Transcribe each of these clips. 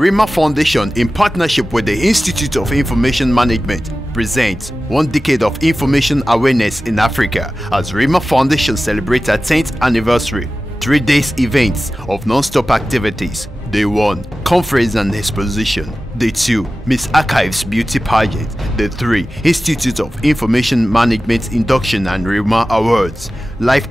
RIMA Foundation, in partnership with the Institute of Information Management, presents One Decade of Information Awareness in Africa as RIMA Foundation celebrates its 10th anniversary. Three days events of non-stop activities. Day 1. Conference and Exposition. Day 2. Miss Archives Beauty Pageant. Day 3. Institute of Information Management Induction and RIMA Awards. Live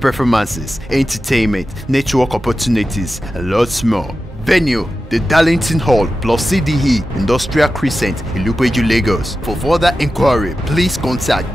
performances, entertainment, network opportunities, and lots more. Venue, the Darlington Hall plus CDE Industrial Crescent, Ilupeju, Lagos. For further inquiry, please contact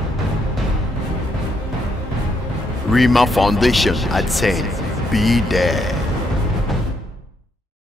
RIMA Foundation at 10. Be there.